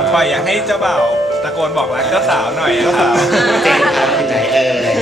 ก่อนปล่อยอยากให้เจ้าบ่าวตะโกนบอกรักเจ้าสาวหน่อยนะครับเจนครับอยู่ไหนเอ่ย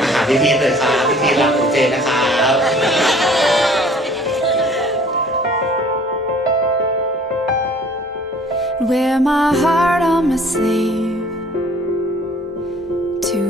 มาหาพี่พีทเลยครับพี่พีทรักหนูเจนนะครับ Wear my heart on my sleeve to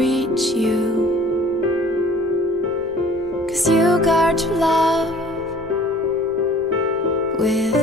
reach you. Cause you guard your love with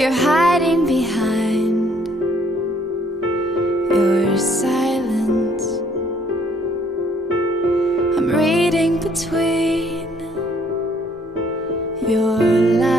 You're hiding behind your silence. I'm reading between your lines.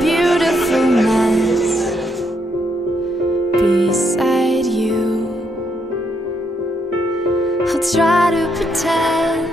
beautiful mess beside you. I'll try to pretend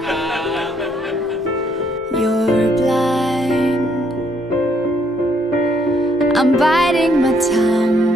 you're blind. I'm biting my tongue.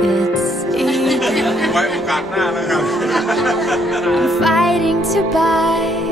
It's easy. I'm fighting to buy.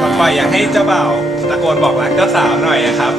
ก่อนปล่อยอยาก time. ให้เจ้าบ่าวตะโกนบอกรักเจ้าสาวหน่อยนะครับ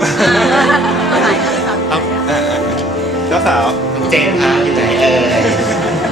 เจ้าสาวน้องเจนครับอยู่ไหนเอ่ย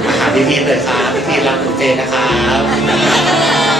มาหาพี่พีทเลยครับพี่พีทรักหนูเจนนะครับ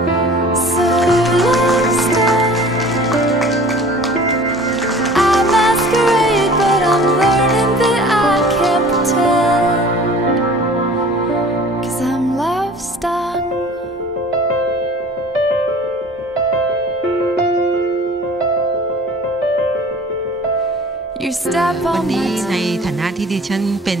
วันนี้ในฐานะที่ดิฉันเป็น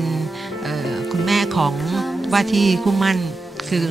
คุณแม่ของว่าที่คู่มั่นคือ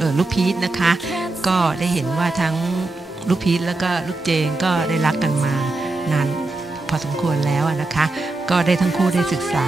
อลูกพีทนะคะ ก็ได้เห็นว่าทั้งลูกพีทแล้วก็ลูกเจงก็ได้รักกันมานานพอสมควรแล้วนะคะ ก็ได้ทั้งคู่ได้ศึกษา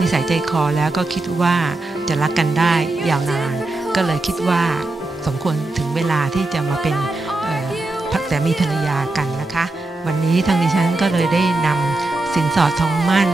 นิสัยใจคอแล้วก็คิดว่าจะรักกันได้ยาวนาน ก็เลยคิดว่าสมควรถึงเวลาที่จะมาเป็นพักแต่มีภรรยากันนะคะ วันนี้ทางดิฉันก็เลยได้นำ สินสอดทองมั่น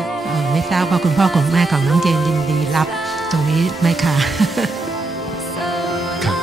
ไม่ทราบว่าคุณพ่อคุณแม่ของน้องเจนยินดีรับ ตรงนี้ไหมคะครับ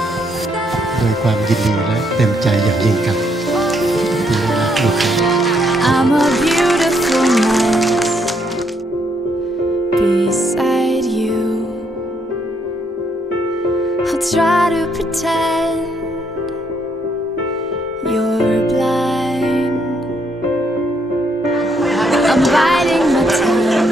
โดยความยินดีและเต็มใจอย่างยิ่งครับที่ได้รับลูกค้า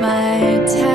my time.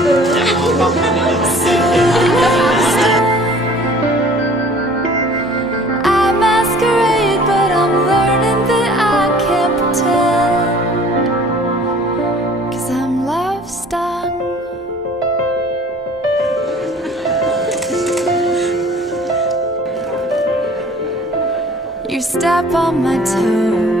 Step on my toes.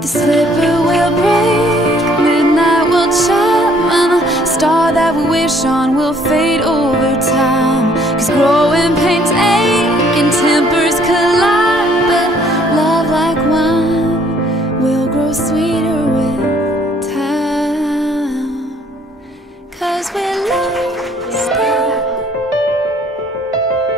The slipper will break, midnight will chime, and a star that we wish on will fade over time. Cause growing pains ache and tempers collide, but love like wine will grow sweeter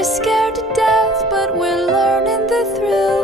We're scared to death, but we're learning the thrill